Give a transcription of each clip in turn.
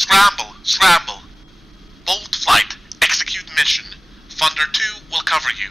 Scramble, scramble. Bolt flight, execute mission. Thunder 2 will cover you.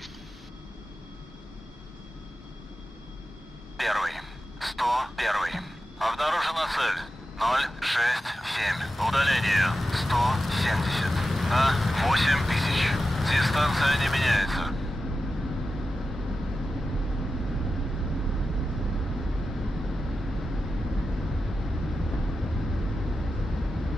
Первый. 101. Обнаружена цель. 067. Удаление. 170. На 8000. Дистанция не меняется.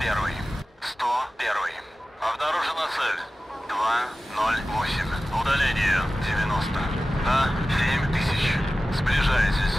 Первый. 101. Обнаружена цель. 208. Удаление 90. На 7000. Сближаетесь.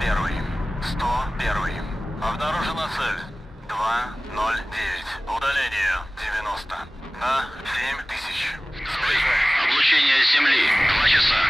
Первый. 101. Обнаружена цель. 209. Удаление 90. На 7000. Сближаетесь. Облучение Земли. Два часа.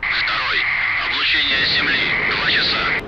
Второй. Облучение Земли. Два часа.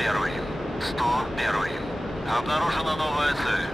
Первый. 101. Обнаружена новая цель.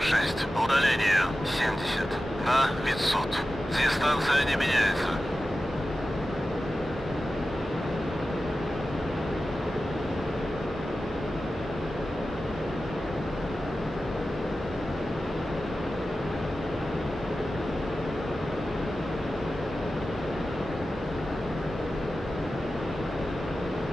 076. Удаление 70. На 500. Дистанция не меняется.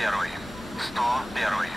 101. 101.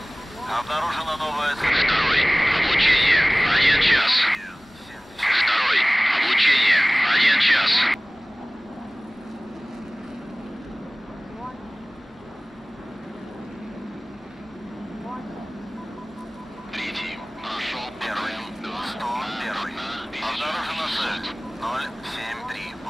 Обнаружено новое... Второй. Облучение. Один час. Второй. Облучение. Один час.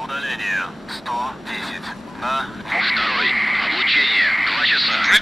Удаление. 110. На... Второй.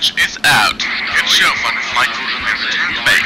Bridge is out. On a flight. 079.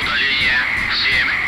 Удаление 7